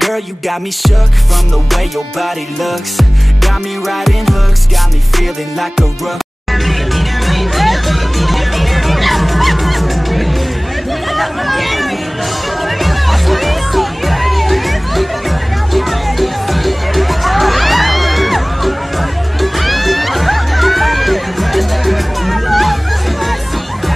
Girl, you got me shook from the way your body looks. Got me riding hooks, got me feeling like a rook.